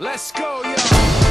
Let's go, yo.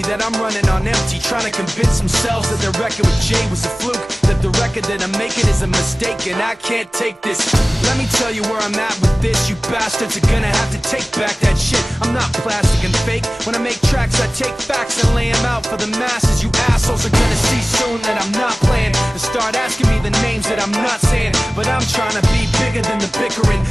Me that I'm running on empty, trying to convince themselves that their record with Jay was a fluke, that the record that I'm making is a mistake, and I can't take this. Let me tell you where I'm at with this. You bastards are gonna have to take back that shit. I'm not plastic and fake. When I make tracks, I take facts and lay them out for the masses. You assholes are gonna see soon that I'm not playing and start asking me the names that I'm not saying. But I'm trying to be bigger than the bickering,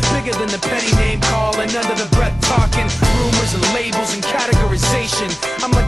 bigger than the petty name calling, under the breath talking, rumors and categorization.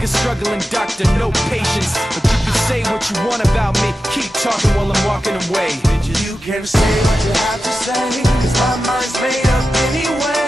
A struggling doctor, no patience. But you can say what you want about me, keep talking while I'm walking away. You can say what you have to say, cause my mind's made up anyway.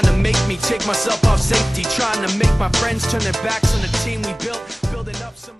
trying to make me take myself off safety, trying to make my friends turn their backs on the team we built, building up some.